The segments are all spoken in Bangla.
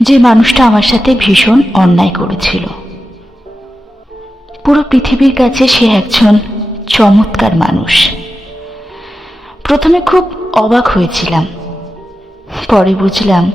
যে মানুষটা আমার সাথে ভীষণ অন্যায় করেছিল। পুরো পৃথিবীর কাছে সে একজন চমৎকার মানুষ। প্রথমে খুব অবাক হয়েছিলাম। পরে বুঝলাম,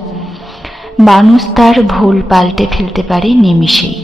মানুষ তার ভুল পাল্টে ফেলতে পারে নিমিষেই।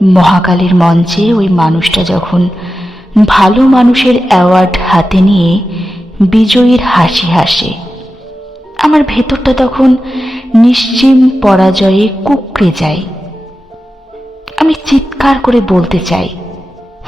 মহাকালের মঞ্চে ওই মানুষটা যখন ভালো মানুষের অ্যাওয়ার্ড হাতে নিয়ে বিজয়ীর হাসি হাসে, আমার ভেতরটা তখন নিশ্চিম পরাজয়ে কুকড়ে যায়। আমি চিৎকার করে বলতে চাই,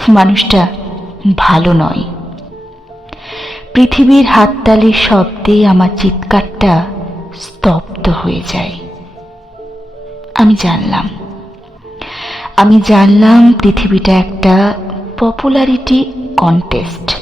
মানুষটা ভালো নয়। পৃথিবীর হাততালির শব্দে আমার চিৎকারটা স্তব্ধ হয়ে যায়। আমি জানলাম। আমি জানলাম পৃথিবীটা একটা পপুলারিটি কন্টেস্ট।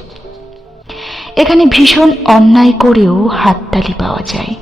এখানে ভীষণ অন্যায় করেও হাততালি পাওয়া যায়।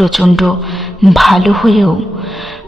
প্রচণ্ড ভালো হয়েও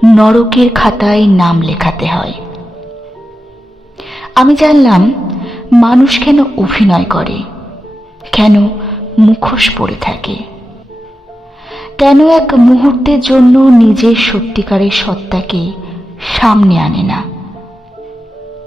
নরকের খাতায় নাম লেখাতে হয়। আমি জানলাম, মানুষ কেন অভিনয় করে? কেন মুখোশ পড়ে থাকে? কেন এক মুহূর্তের জন্য নিজের সত্যিকারের সত্তাকে সামনে আনে না?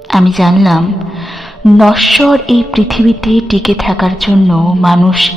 আমি জানলাম, নশ্বর এই পৃথিবীতে টিকে থাকার জন্য মানুষ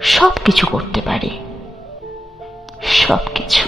সব কিছু করতে পারে। সব কিছু